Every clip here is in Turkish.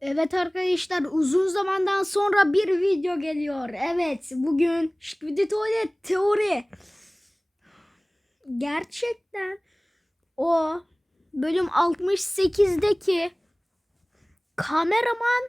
Evet arkadaşlar uzun zamandan sonra bir video geliyor. Evet bugün Şikvidi Tuvalet Teori. Gerçekten o bölüm 68'deki kameraman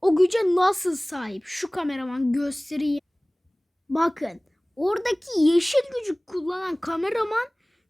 o güce nasıl sahip? Şu kameraman göstereyim. Bakın oradaki yeşil gücü kullanan kameraman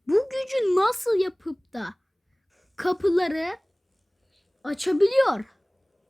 bu gücü nasıl yapıp da kapıları açabiliyor.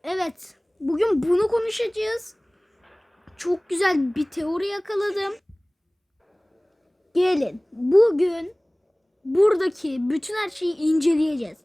Evet, bugün bunu konuşacağız. Çok güzel bir teori yakaladım. Gelin, bugün buradaki bütün her şeyi inceleyeceğiz.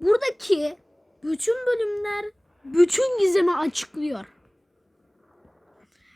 Buradaki bütün bölümler bütün gizemi açıklıyor.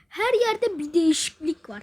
Her yerde bir değişiklik var.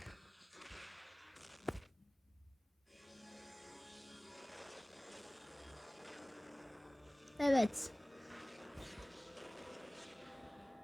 Evet.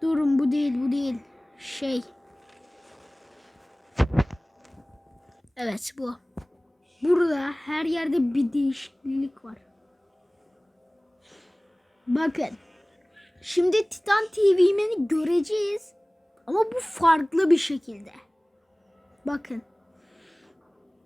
Durun bu değil bu değil. Şey. Evet bu. Burada her yerde bir değişiklik var. Bakın. Şimdi Titan TV'meni göreceğiz. Ama bu farklı bir şekilde. Bakın.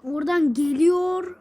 Oradan geliyor.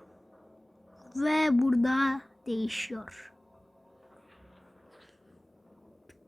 Ve burada değişiyor.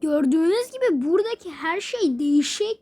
Gördüğünüz gibi buradaki her şey değişik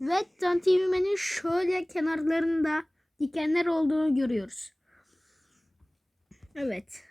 ve Tantivime'nin şöyle kenarlarında dikenler olduğunu görüyoruz. Evet.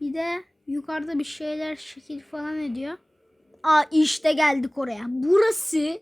Bir de yukarıda bir şeyler şekil falan ediyor. Aa işte geldik oraya. Burası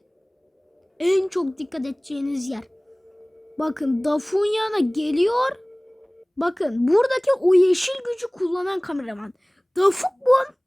en çok dikkat edeceğiniz yer. Bakın Dafunyana geliyor. Bakın buradaki o yeşil gücü kullanan kameraman. Dafuk bu.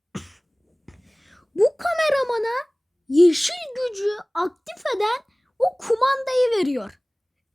Bu kameramana yeşil gücü aktif eden o kumandayı veriyor.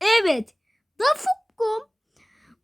Evet. Dafukkum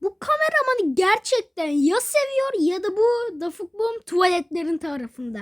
bu kameramanı gerçekten ya seviyor ya da bu Dafukkum tuvaletlerin tarafında.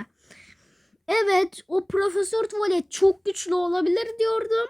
Evet o profesör tuvalet çok güçlü olabilir diyordum.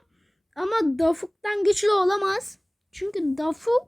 Ama Dafuk'tan güçlü olamaz. Çünkü Dafuk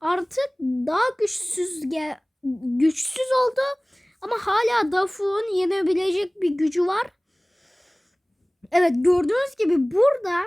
artık daha güçsüz güçsüz oldu ama hala Dafuk'un yenebilecek bir gücü var. Evet gördüğünüz gibi burada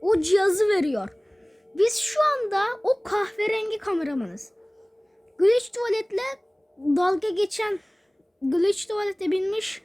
o cihazı veriyor. Biz şu anda o kahverengi kameramanız. Glitch tuvaletle dalga geçen Glitch tuvalete binmiş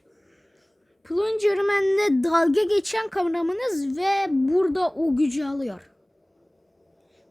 Plungerman'le dalga geçen kameramanız ve burada o gücü alıyor.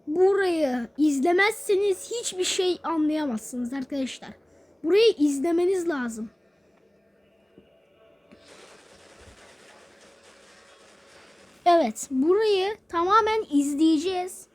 Burayı izlemezseniz hiçbir şey anlayamazsınız arkadaşlar. Burayı izlemeniz lazım. Evet, burayı tamamen izleyeceğiz.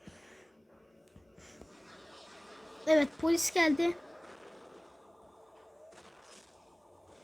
Evet, polis geldi.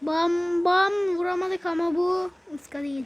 Bam bam vuramadık ama bu ıska değil.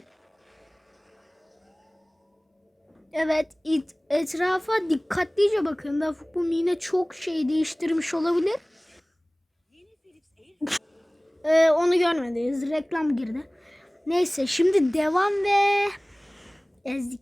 Evet, it, etrafa dikkatlice bakın da bu yine çok şey değiştirmiş olabilir. Ee, onu görmediniz. Reklam girdi. Neyse şimdi devam ve ezdik.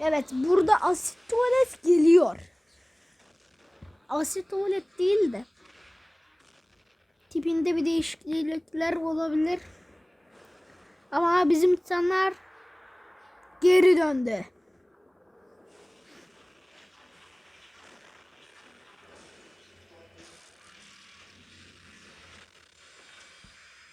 Evet burada asit tuvalet geliyor. Asit tuvalet değil de tipinde bir değişiklikler olabilir. Ama bizim insanlar geri döndü.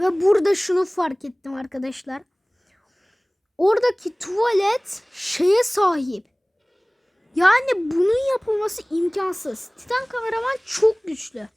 Ve burada şunu fark ettim arkadaşlar. Oradaki tuvalet şeye sahip. Yani bunun yapılması imkansız. Titan kameraman çok güçlü.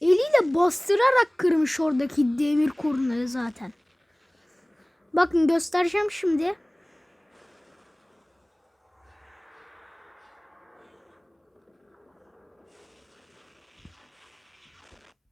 Eliyle bastırarak kırmış oradaki demir korunayı zaten. Bakın göstereceğim şimdi.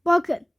Bakın.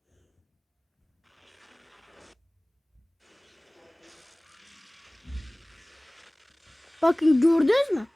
Bakın gördünüz mü?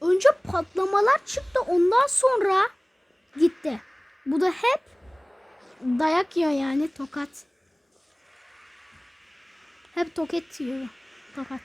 Önce patlamalar çıktı ondan sonra gitti. Bu da hep dayak yiyor yani tokat. Hep toket yiyor. Tokat.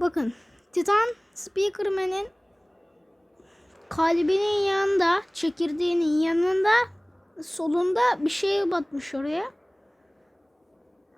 Bakın Titan Speakerman'in kalbinin yanında, çekirdeğinin yanında solunda bir şey batmış oraya.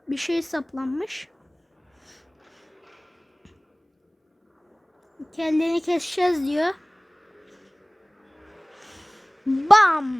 Bir şey saplanmış. Kendini keseceğiz diyor. Bam!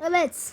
Evet.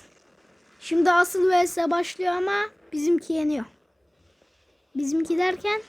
Şimdi asıl vs başlıyor ama bizimki yeniyor. Bizimki derken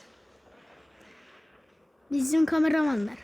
bizim kameramanlar.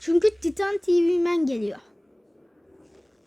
Çünkü Titan TV Man geliyor.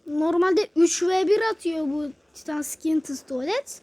Normalde 3v1 atıyor bu Titan Skintus Tuvalet.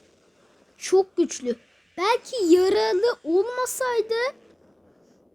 Çok güçlü. Belki yaralı olmasaydı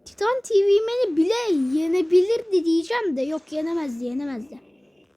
Titan TV Man'i bile yenebilirdi diyeceğim de yok yenemezdi yenemezdi.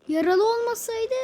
Yaralı olmasaydı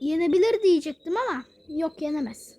yenebilir diyecektim ama yok yenemez.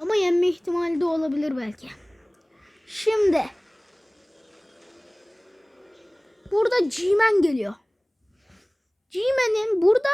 Ama yenme ihtimali de olabilir belki. Şimdi burada G-Man geliyor. G-Man'in burada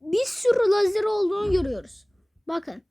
bir sürü lazer olduğunu görüyoruz. Bakın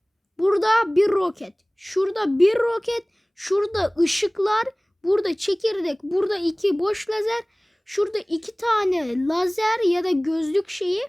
burada bir roket, şurada bir roket, şurada ışıklar, burada çekirdek, burada iki boş lazer, şurada iki tane lazer ya da gözlük şeyi.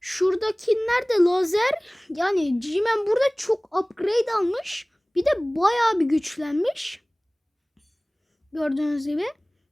Şuradakiler de lazer. Yani G-Man burada çok upgrade almış. Bir de bayağı bir güçlenmiş. Gördüğünüz gibi.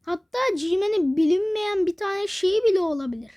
Hatta G-Man'in bilinmeyen bir tane şeyi bile olabilir.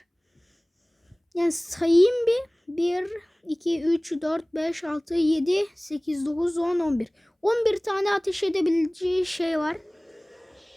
Yani sayayım bir. 1, 2, 3, 4, 5, 6, 7, 8, 9, 10, 11. 11 tane ateş edebileceği şey var.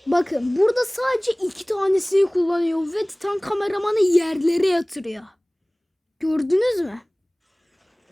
Bakın burada sadece iki tanesini kullanıyor ve Titan kameramanı yerlere yatırıyor. Gördünüz mü?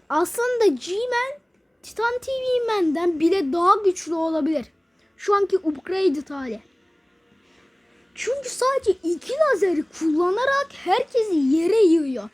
Aslında G-Man Titan TV Man'den bile daha güçlü olabilir. Şu anki upgraded hali. Çünkü sadece iki lazeri kullanarak herkesi yere yığıyor.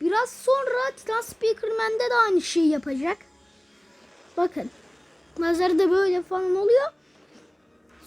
Biraz sonra Titan Speakerman'de de aynı şeyi yapacak. Bakın. Lazer de böyle falan oluyor.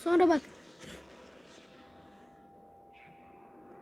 Sonra bak.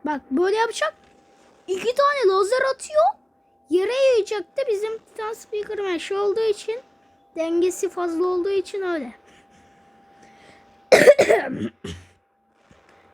Bak böyle yapacak. İki tane lazer atıyor. Yere yayacak da bizim Titan Speakerman şey olduğu için dengesi fazla olduğu için öyle.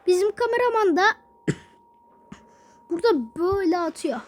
Bizim kameraman da burada böyle atıyor.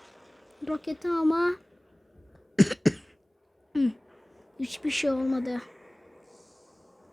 Roketi ama hiçbir şey olmadı.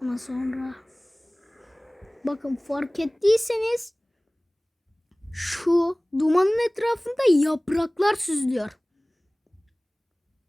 Ama sonra bakın fark ettiyseniz şu dumanın etrafında yapraklar süzülüyor.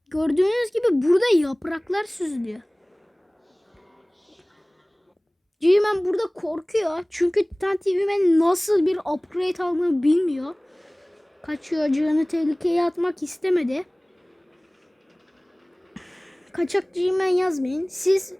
Gördüğünüz gibi burada yapraklar süzülüyor. G-Man burada korkuyor. Çünkü Titan TV Man nasıl bir upgrade aldığını bilmiyor. Kaçıyor. Tehlikeye atmak istemedi. Kaçak G-Man yazmayın. Siz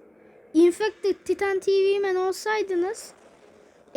Infected Titan TV Man olsaydınız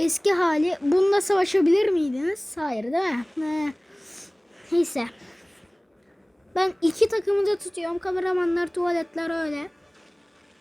eski hali bununla savaşabilir miydiniz? Hayır değil mi? He. Neyse. Ben iki takımı da tutuyorum. Kameramanlar, tuvaletler öyle.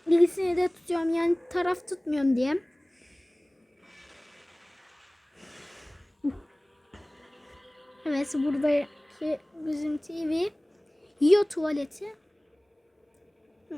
Birisini de tutuyorum. Yani taraf tutmuyorum diye. Evet buradaki bizim TV yiyor tuvaleti.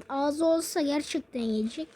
Ağzı olsa gerçekten yiyecek.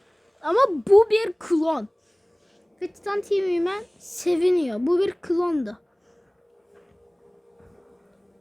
Ama bu bir klon. Ve Titan TV Man seviniyor. Bu bir klondu.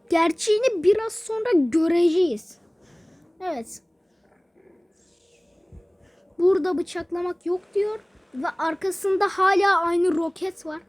Gerçeğini biraz sonra göreceğiz. Evet. Burada bıçaklamak yok diyor. Ve arkasında hala aynı roket var.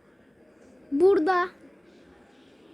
Burada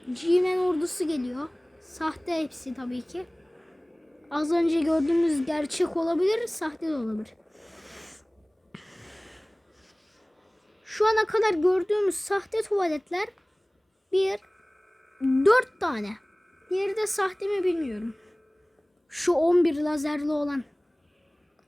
G-Man ordusu geliyor. Sahte hepsi tabii ki. Az önce gördüğümüz gerçek olabilir, sahte de olabilir. Şu ana kadar gördüğümüz sahte tuvaletler bir, dört tane. Diğeri de sahte mi bilmiyorum. Şu 11 lazerli olan.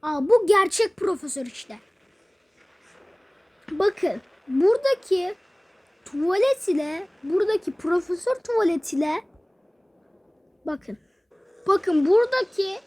Aa, bu gerçek profesör işte. Bakın buradaki tuvalet ile buradaki profesör tuvalet ile bakın. Bakın buradaki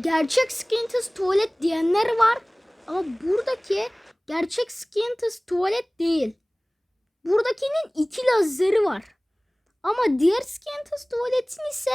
gerçek Skintus tuvalet diyenler var. Ama buradaki gerçek Skintus tuvalet değil. Buradakinin iki lazeri var. Ama diğer Skintus tuvaletin ise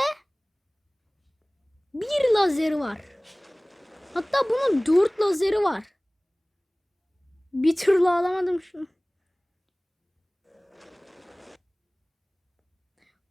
bir lazeri var. Hatta bunun dört lazeri var. Bir türlü alamadım şunu.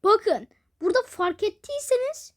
Bakın burada fark ettiyseniz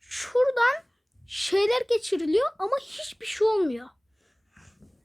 şuradan şeyler geçiriliyor ama hiçbir şey olmuyor.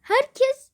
Herkes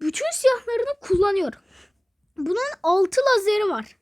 bütün silahlarını kullanıyor. Bunun altı lazeri var.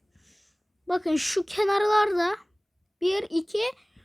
Bakın şu kenarlarda bir iki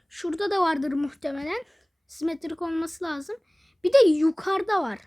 şurada da vardır muhtemelen. Simetrik olması lazım. Bir de yukarıda var.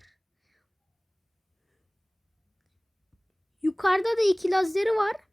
Yukarıda da iki lazeri var.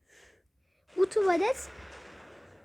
Bu tuvalet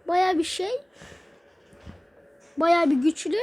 baya bir şey. Baya bir güçlü.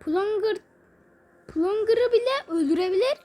Plunger Plunger'ı bile öldürebilir.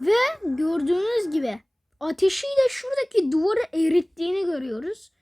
Ve gördüğünüz gibi ateşiyle şuradaki duvarı erittiğini görüyoruz.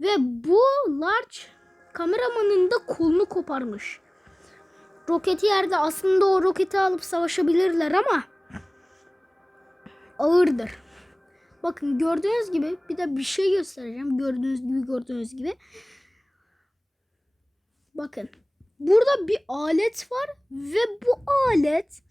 Ve bu large kameramanın da kolunu koparmış. Roketi yerde aslında o roketi alıp savaşabilirler ama ağırdır. Bakın gördüğünüz gibi bir de bir şey göstereceğim. Gördüğünüz gibi gördüğünüz gibi. Bakın burada bir alet var ve bu alet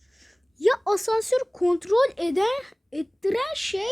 ya asansör kontrol eden ettiren şey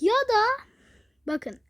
ya da bakın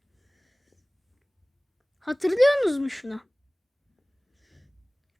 hatırlıyorsunuz mu şunu?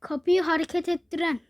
Kapıyı hareket ettiren,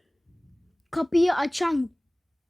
kapıyı açan,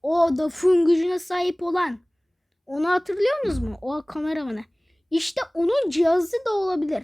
o da fın gücüne sahip olan onu hatırlıyorsunuz mu? O kameramanı. İşte onun cihazı da olabilir.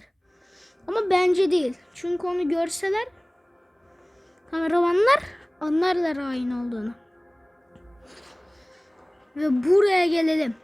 Ama bence değil. Çünkü onu görseler kameramanlar anlarlar aynı olduğunu. Ve buraya gelelim.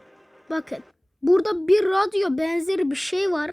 Bakın. Burada bir radyo benzeri bir şey var.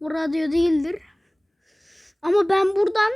Bu radyo değildir. Ama ben buradan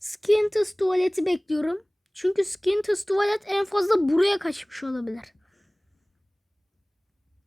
Skintus tuvaleti bekliyorum. Çünkü Skintus tuvalet en fazla buraya kaçmış olabilir.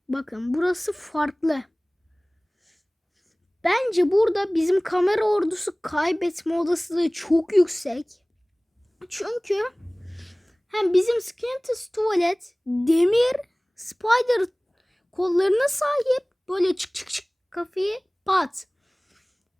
Bakın burası farklı. Bence burada bizim kamera ordusu kaybetme olasılığı çok yüksek. Çünkü hem bizim Skintus tuvalet demir spider kollarına sahip böyle çık çık çık kafayı pat.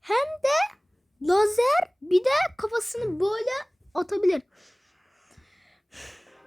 Hem de lazer bir de kafasını böyle atabilir.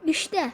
İşte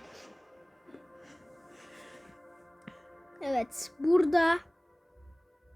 Evet, burada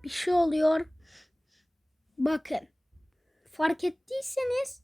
bir şey oluyor. Bakın. Fark ettiyseniz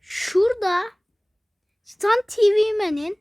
şurada Stan TV Man'in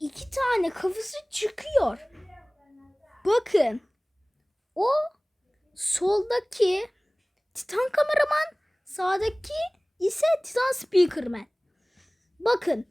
iki tane kafası çıkıyor. Bakın. O soldaki Titan kameraman, sağdaki ise Titan Speakerman. Bakın.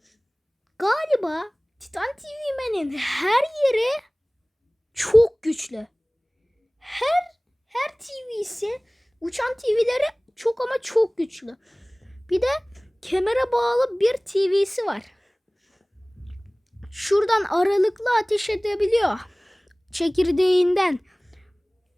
Galiba Titan TV Man'in her yeri çok güçlü. Her her TV'si uçan TV'leri çok ama çok güçlü. Bir de kemere bağlı bir TV'si var. Şuradan aralıklı ateş edebiliyor. Çekirdeğinden.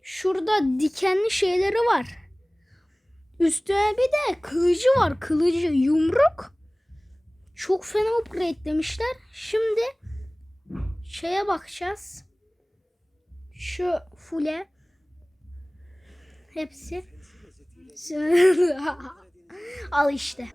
Şurada dikenli şeyleri var. Üstüne bir de kılıcı var. Kılıcı yumruk. Çok fena upgrade demişler. Şimdi şeye bakacağız. Şu fule. Hepsi. Al işte.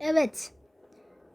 Evet.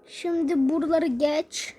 Şimdi buraları geç.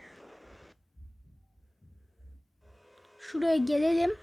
Şuraya gelelim.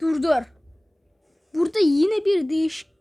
Dur dur. Burada yine bir değişiklik.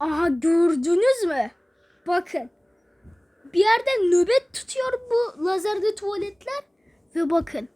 Aha gördünüz mü? Bakın. Bir yerde nöbet tutuyor bu lazerli tuvaletler. Ve bakın.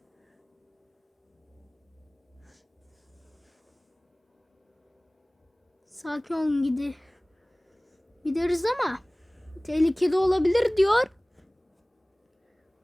Sakin olun gidi. Gideriz ama tehlikeli olabilir diyor.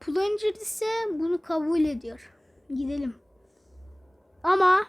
Plunger ise bunu kabul ediyor. Gidelim. Ama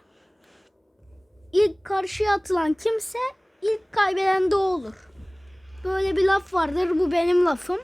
ilk karşıya atılan kimse ilk kaybeden de olur. Böyle bir laf vardır. Bu benim lafım.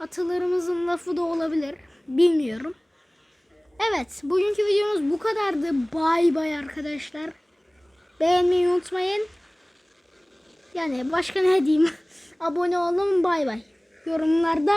Atalarımızın lafı da olabilir. Bilmiyorum. Evet. Bugünkü videomuz bu kadardı. Bay bay arkadaşlar. Beğenmeyi unutmayın. Yani başka ne diyeyim? Abone olun. Bay bay. Yorumlarda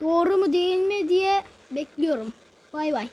doğru mu değil mi diye bekliyorum. Bay bay.